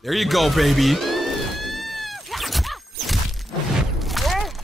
There you go, baby.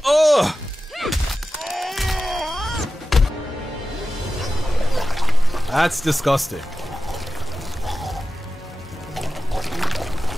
Ugh. That's disgusting.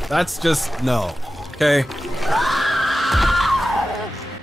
That's just no. Okay.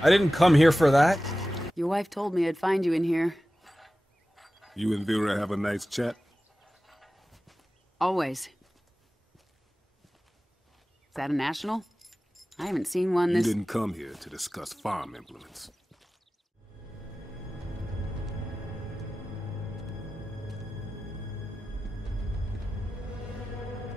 I didn't come here for that. Your wife told me I'd find you in here. You and Vera have a nice chat? Always. Is that a national? I haven't seen one this- You didn't come here to discuss farm implements.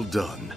Well done.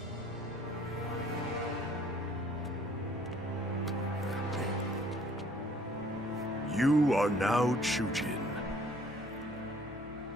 You are now Chujin.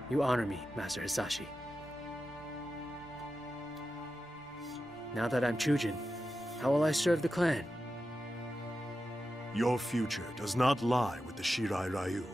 You honor me, Master Hasashi. Now that I'm Chujin, how will I serve the clan? Your future does not lie with the Shirai Ryu.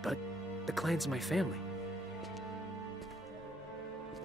But the clan's my family.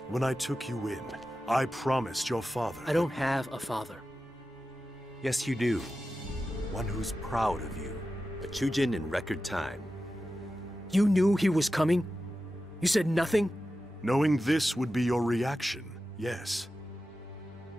When I took you in, I promised your father. I don't have a father. Yes, you do. One who's proud of you. A Chujin in record time. You knew he was coming? You said nothing? Knowing this would be your reaction, yes.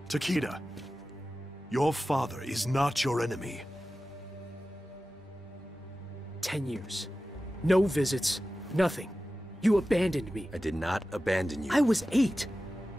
Takeda, your father is not your enemy. Ten years. No visits. Nothing. You abandoned me. I did not abandon you. I was eight.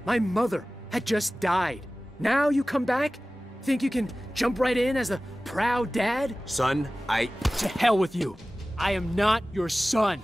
My mother had just died. Now you come back? Think you can jump right in as a proud dad? Son, I... To hell with you. I am not your son.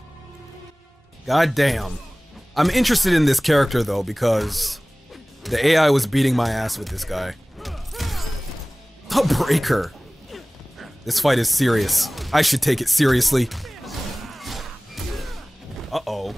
God damn. I'm interested in this character though because the AI was beating my ass with this guy. The Breaker. This fight is serious. I should take it seriously. Uh-oh.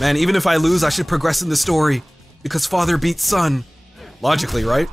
Man, even if I lose, I should progress in the story. Because father beats son. Logically, right?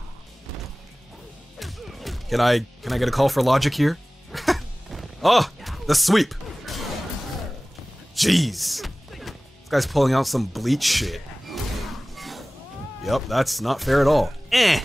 Can I can I get a call for logic here? oh, the sweep. Jeez. This guy's pulling out some bleach shit. Yep, that's not fair at all. Eh.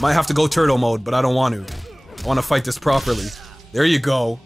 Might have to go turtle mode, but I don't want to. I want to fight this properly. There you go.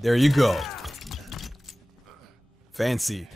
There you go. Fancy.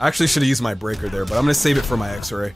I actually should have used my breaker there, but I'm gonna save it for my x-ray.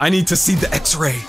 I need to see the x-ray.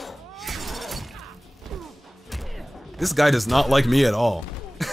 This guy does not like me at all.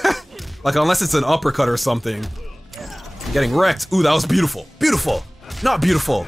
like, unless it's an uppercut or something. I'm getting wrecked. Ooh, that was beautiful. Beautiful. Not beautiful.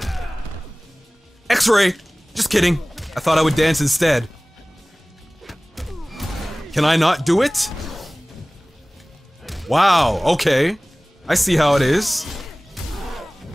X-ray. Just kidding. I thought I would dance instead. Can I not do it? Wow, okay. I see how it is.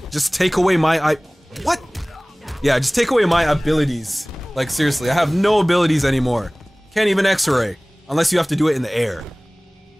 Just take away my I- What? Yeah, just take away my abilities. Like, seriously, I have no abilities anymore. Can't even x-ray. Unless you have to do it in the air.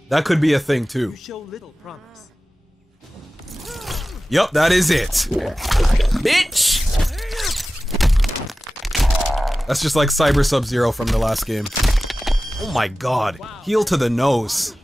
That could be a thing, too. You show little promise. Yup, that is it. Bitch! That's just like Cyber Sub-Zero from the last game. Oh my god. Heal to the nose.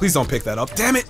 Please don't pick that up. Damn it!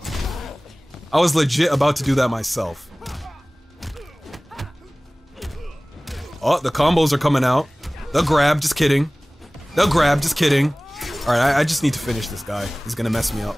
I was legit about to do that myself. Oh, the combos are coming out. The grab, just kidding. The grab, just kidding. Alright, I, I just need to finish this guy. He's gonna mess me up.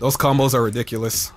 Those combos are ridiculous.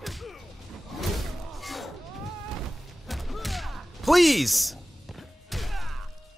Please!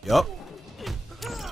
Yup.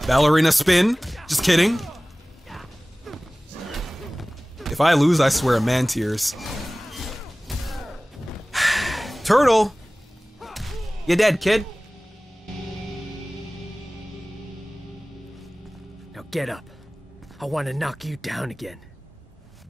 Ballerina spin. Just kidding. If I lose, I swear a man tears. Turtle! You dead, kid? Now get up. I want to knock you down again.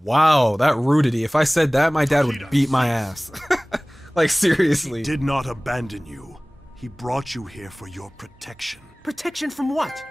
Wow, that rudity. If I said that, my dad would beat my ass. like, seriously. Did not abandon you. He brought you here for your protection. Protection from what?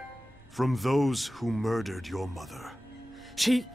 From those who murdered your mother. She.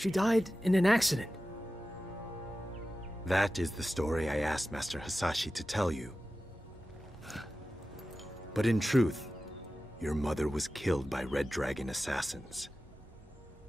She died in an accident. That is the story I asked Master Hasashi to tell you. But in truth, your mother was killed by Red Dragon assassins.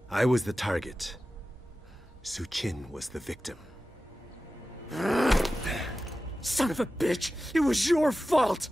I was the target. Suchin was the victim. Son of a bitch! It was your fault!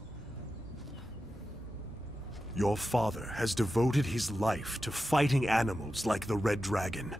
Your father has devoted his life to fighting animals like the Red Dragon.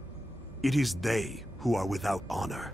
It is they who are without honor.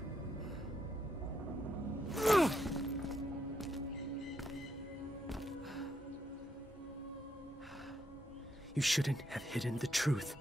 You shouldn't have hidden the truth.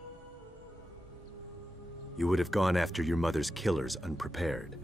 You would have gone after your mother's killers unprepared.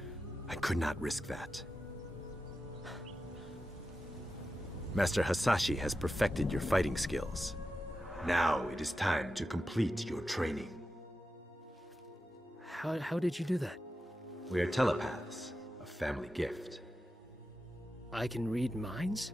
I could not risk that. Master Hasashi has perfected your fighting skills. Now it is time to complete your training. How, how did you do that? We are telepaths, a family gift. I can read minds?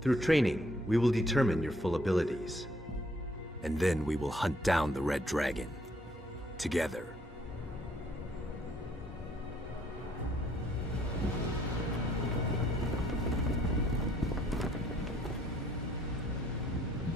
Through training, we will determine your full abilities. And then we will hunt down the Red Dragon. Together.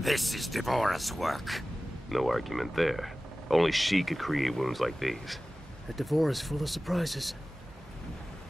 This is D'Vorah's work. No argument there. Only she could create wounds like these. That D'Vorah is full of surprises.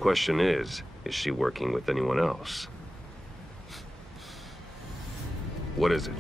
Question is, is she working with anyone else? What is it?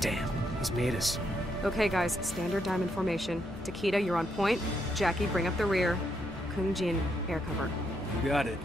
Damn, he's made us. Okay, guys, standard diamond formation. Takeda, you're on point. Jackie, bring up the rear. Kung Jin, air cover. You got it.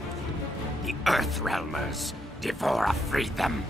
The Earth Realmers. D'Vorah freed them.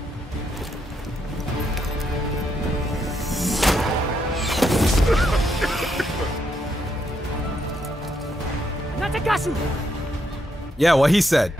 Natagasu! Yeah, what he said.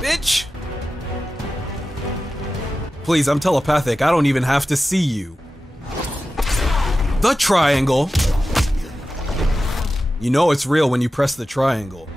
Bitch! Please, I'm telepathic. I don't even have to see you. The triangle. You know it's real when you press the triangle.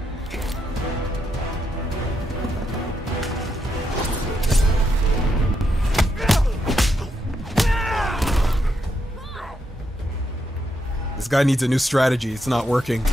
Guy needs a new strategy. It's not working.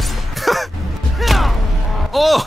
oh!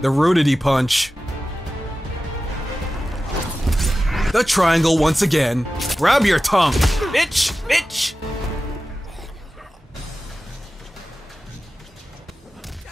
The rudity punch. The triangle once again. Grab your tongue. Bitch! Bitch!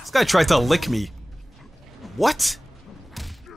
This guy tried to lick me. What?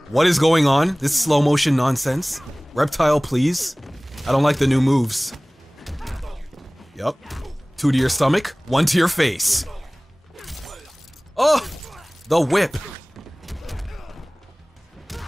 What is going on? This slow motion nonsense? Reptile, please? I don't like the new moves. Yup. Two to your stomach, one to your face. Oh! The whip.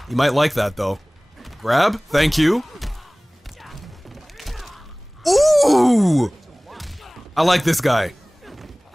You might like that, though. Grab, thank you. Ooh! I like this guy.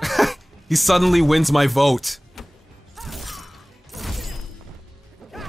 he suddenly wins my vote.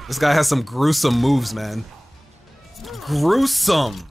This guy has some gruesome moves, man. Gruesome!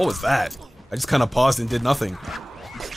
What was that? I just kind of paused and did nothing.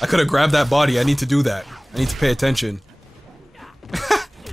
I could have grabbed that body. I need to do that. I need to pay attention.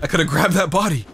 I could have grabbed that body.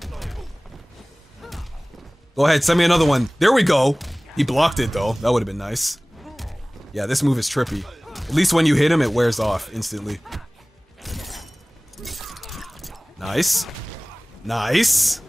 Go ahead, send me another one. There we go. He blocked it, though. That would have been nice. Yeah, this move is trippy. At least when you hit him, it wears off instantly. Nice. Nice.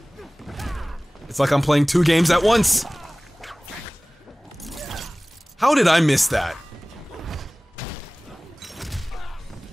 It's like I'm playing two games at once. How did I miss that?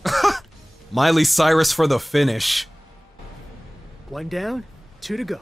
Miley Cyrus for the finish. One down, two to go.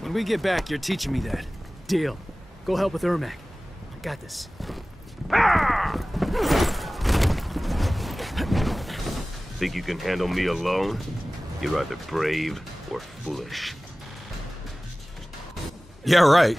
When we get back, you're teaching me that. Deal. Go help with Ermac. I got this. Think you can handle me alone? You're either brave or foolish. Yeah, right.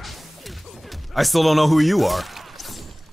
I still don't know who you are.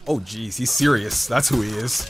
Oh, jeez, he's serious. That's who he is.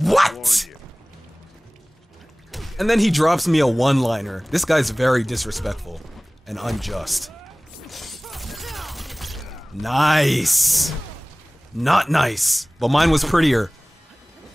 What? And then he drops me a one-liner. This guy's very disrespectful and unjust. Nice. Not nice, but mine was prettier.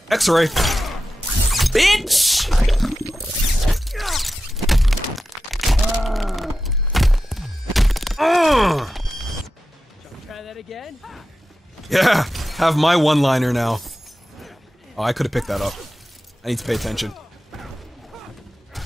X-ray. Bitch! Uh. Try that again? Yeah, have my one-liner now. Oh, I could have picked that up. I need to pay attention.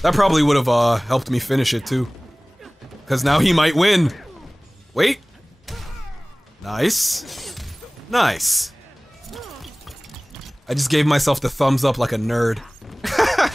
That probably would have uh, helped me finish it too. Because now he might win. Wait. Nice. Nice. I just gave myself the thumbs up like a nerd.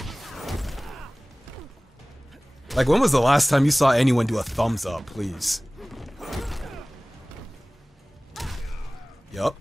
like, when was the last time you saw anyone do a thumbs up, please? Yup.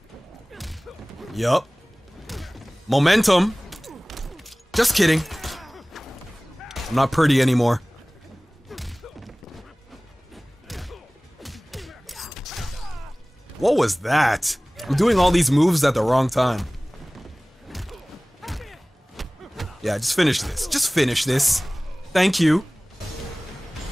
Yup. Momentum. Just kidding. I'm not pretty anymore. What was that? I'm doing all these moves at the wrong time. Yeah, just finish this. Just finish this. Thank you.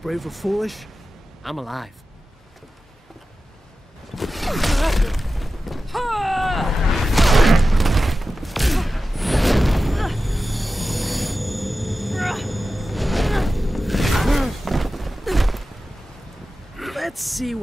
Brave or foolish? I'm alive.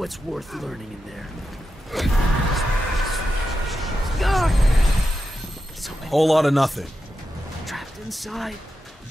What's worth learning in there. So many Whole lot of nothing. trapped inside.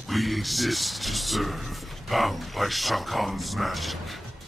We exist to serve, bound by Shao Kahn's magic.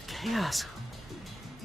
Chaos.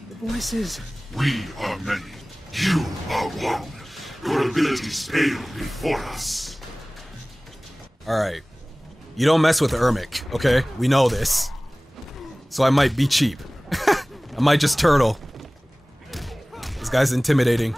The voices. We are many. You are one. Your abilities pale before us. Alright. You don't mess with Ermac, okay? We know this. So I might be cheap. I might just turtle. This guy's intimidating.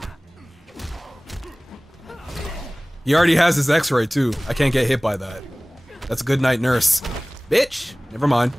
He already has his x-ray too. I can't get hit by that. That's a good night nurse. Bitch! Never mind.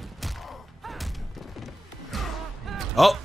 Oh!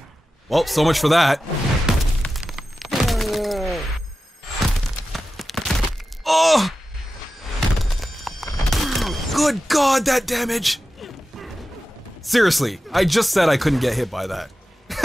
Well, so much for that. Oh! Good god, that damage! Seriously, I just said I couldn't get hit by that.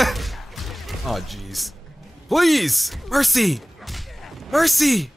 oh, jeez. Please! Mercy! Mercy!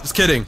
Just kidding.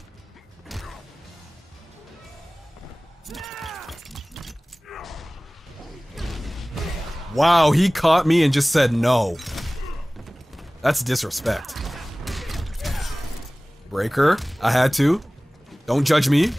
Wow, he caught me and just said no. That's disrespect. Breaker, I had to. Don't judge me.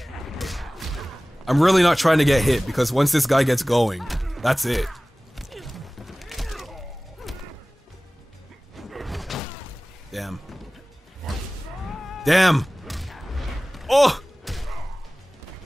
I'm really not trying to get hit because once this guy gets going, that's it. Damn. Damn! Oh!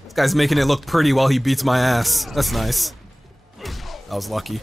This guy's making it look pretty while he beats my ass. That's nice. That was lucky.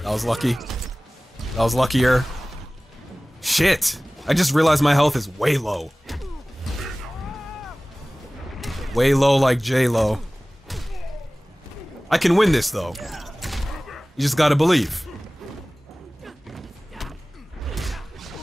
That was lucky. That was luckier. Shit! I just realized my health is way low. Way low like J-Lo. I can win this, though. You just gotta believe.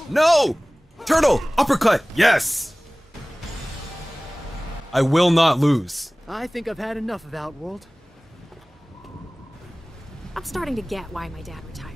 No! Turtle! Uppercut! Yes! I will not lose. I think I've had enough of Outworld. I'm starting to get why my dad retired.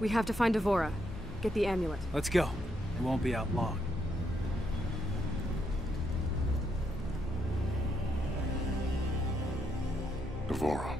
We have to find D'Vorah. Get the amulet. Let's go. We won't be out long. D'Vorah.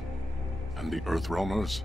And the Earthrealmers?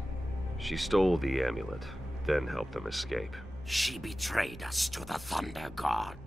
She stole the amulet, then helped them escape. She betrayed us to the Thunder God.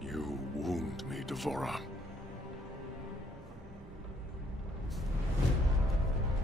You wound me, D'Vorah.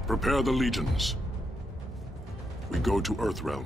Prepare the legions. We go to Earthrealm.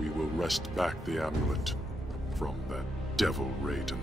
We will wrest back the amulet from that Devil Raiden.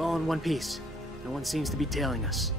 We're all in one piece. No one seems to be tailing us.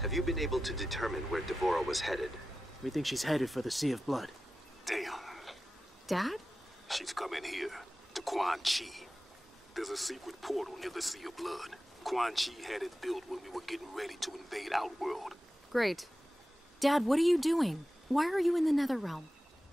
Have you been able to determine where D'Vorah was headed? We think she's headed for the Sea of Blood. Damn. Dad? She's coming here, to Quan Chi. There's a secret portal near the Sea of Blood. Quan Chi had it built when we were getting ready to invade Outworld. Great. Dad, what are you doing? Why are you in the Netherrealm?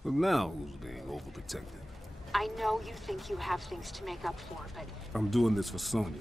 But now who's being overprotective? I know you think you have things to make up for, but I'm doing this for Sonya.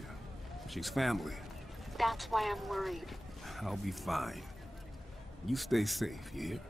She's family. that's why I'm worried. I'll be fine. You stay safe, you hear?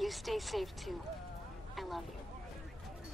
You stay safe too. I love you.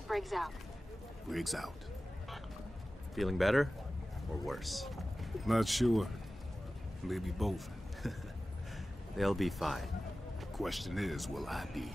Briggs out. Briggs out. Feeling better? Or worse? Not sure. Maybe both. They'll be fine. The question is, will I be?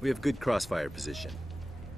We have good crossfire position.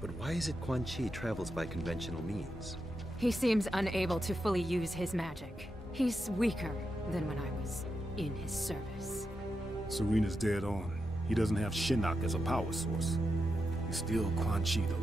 But why is it Quan Chi travels by conventional means? He seems unable to fully use his magic. He's weaker than when I was in his service. Sareena's dead on. He doesn't have Shinnok as a power source. He's still Quan Chi, though.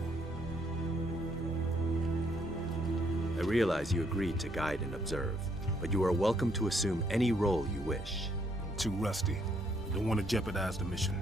I realize you agreed to guide and observe, but you are welcome to assume any role you wish. Too rusty. Don't want to jeopardize the mission.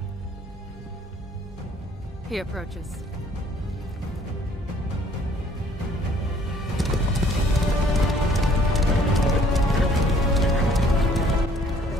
He approaches.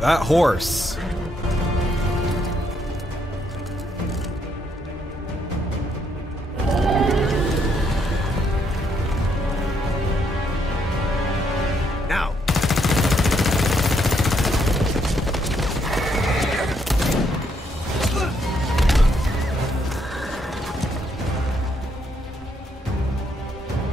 That horse.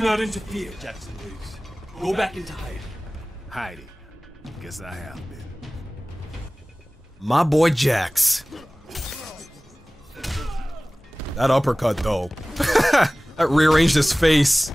Do not interfere, Jackson Briggs. Go back into hiding. Hiding. Guess I have been. My boy Jax. That uppercut, though. that rearranged his face.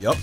Yup.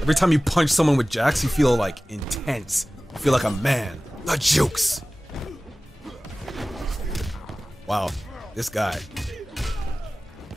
Every time you punch someone with Jax, you feel like intense. You feel like a man. The jukes. Wow. This guy.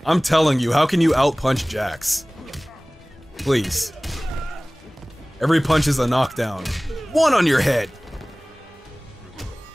I'm telling you, how can you outpunch Jax? Please. Every punch is a knockdown. One on your head.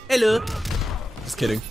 Hello. Just kidding.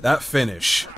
that finish.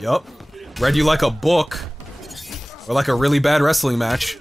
Yup. Read you like a book. Or like a really bad wrestling match.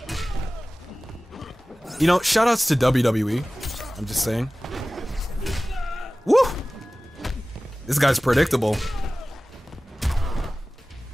You know, shoutouts to WWE. I'm just saying. Woo! This guy's predictable.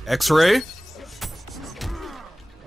X-ray?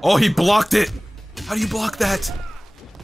Oh, he blocked it! How do you block that?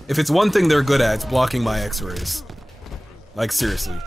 If it's one thing they're good at, it's blocking my X-rays. Like, seriously.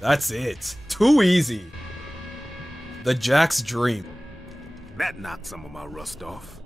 That's it. Too easy. The Jack's dream. That knocked some of my rust off.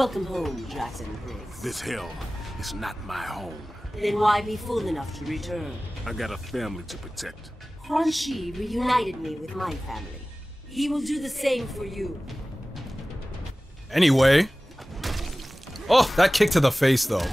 Welcome home, Jackson Briggs. This hell is not my home. Then why be fool enough to return? I got a family to protect. Quan Chi reunited me with my family. He will do the same for you. Anyway. Oh, that kick to the face, though.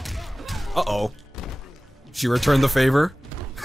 Uh-oh. She returned the favor.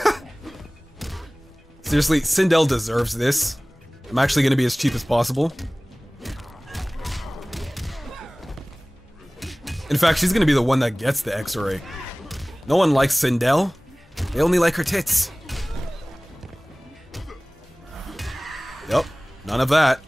Seriously, Sindel deserves this. I'm actually gonna be as cheap as possible. In fact, she's gonna be the one that gets the X-ray. No one likes Sindel. They only like her tits. Yep, none of that.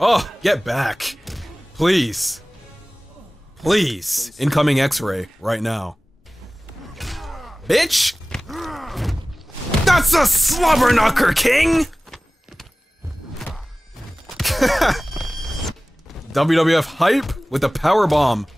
Oh, get back. Please. Please. Incoming X-ray right now. Bitch! That's a slobber knocker, King! WWF hype with the power bomb.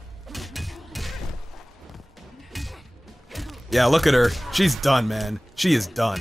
Yeah, look at her. She's done, man. She is done.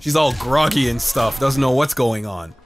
She's all groggy and stuff, doesn't know what's going on.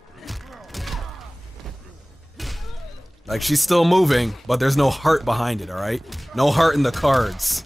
Like, she's still moving, but there's no heart behind it, alright? No heart in the cards.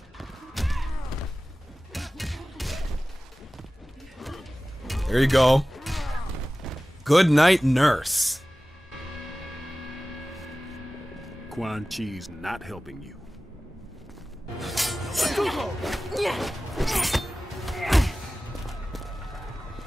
There you go. Good night, nurse. Quan Chi's not helping you.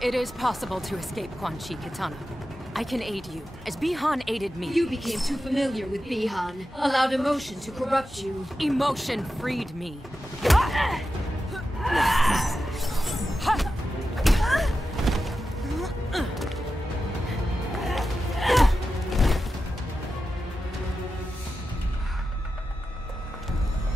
It is possible to escape Quan Chi Katana. I can aid you, as Bi-Han aided me. You became too familiar with Bi-Han, allowed emotion to corrupt you. Emotion freed me.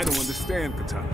I don't understand, Katana.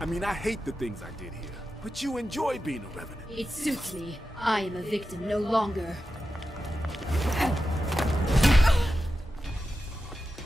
I mean, I hate the things I did here, but you enjoy being a revenant. It suits me. I am a victim no longer.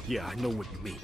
Yeah, I know what you mean,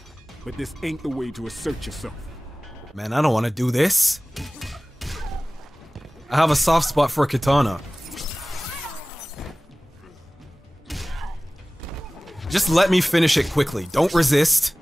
but this ain't the way to assert yourself. Man, I don't want to do this. I have a soft spot for Katana. Just let me finish it quickly. Don't resist.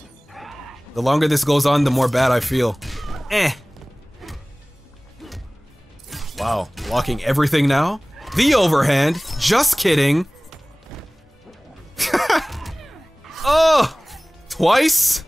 The longer this goes on, the more bad I feel. Eh. Wow, blocking everything now? The overhand? Just kidding. oh! Twice?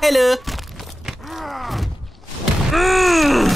Hello. Mm.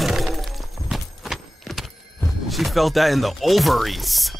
She felt that in the ovaries.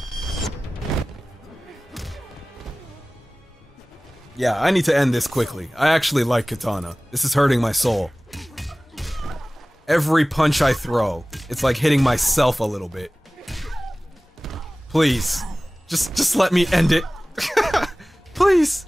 Yeah, I need to end this quickly. I actually like Katana. This is hurting my soul. Every punch I throw, it's like hitting myself a little bit. Please. Just just let me end it. Please.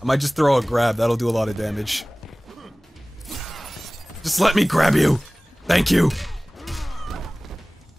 I might just throw a grab, that'll do a lot of damage. Just let me grab you! Thank you!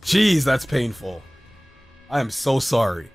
Jeez, that's painful. I am so sorry.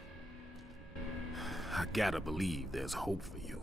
I gotta believe there's hope for you.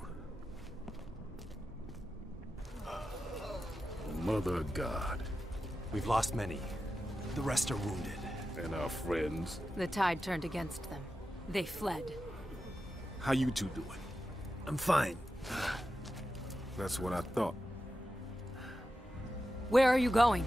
Mother God. We've lost many. The rest are wounded. And our friends. The tide turned against them. They fled. How you two doing? I'm fine. That's what I thought. Where are you going?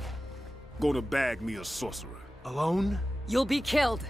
Gonna bag me a sorcerer. Alone? You'll be killed.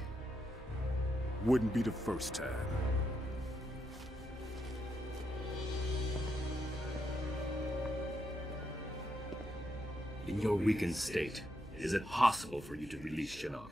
Wouldn't be the first time. In your weakened state, is it possible for you to release Shinnok?